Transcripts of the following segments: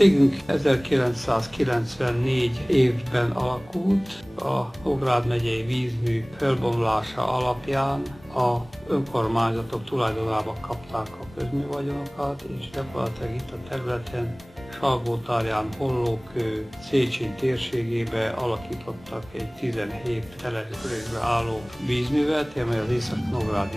cégünk 1994 évben alakult, a Nógrád megyei vízmű fölbomlása alapján a önkormányzatok tulajdonába kapták a közművagyonokat, és gyakorlatilag itt a területen Salgótárján, Hollókő, Széchenyi térségébe alakítottak egy 17 településbe álló vízművet, amely az Észak-Nógrád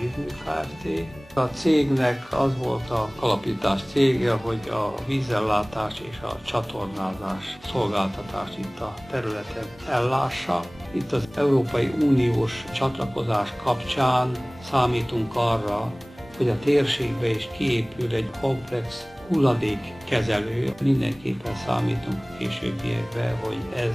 vízmű Kft. A cégnek az volt a alapítás célja, hogy a vízellátás és a csatornázás szolgáltatás itt a területen ellássa. Itt az Európai Uniós csatlakozás kapcsán számítunk arra, hogy a térségbe is kiépül egy komplex hulladékkezelő. Mindenképpen számítunk a későbbiekben, hogy ez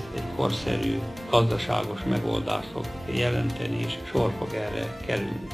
egy korszerű, gazdaságos megoldást fog jelenteni, és sor fog erre kerülni.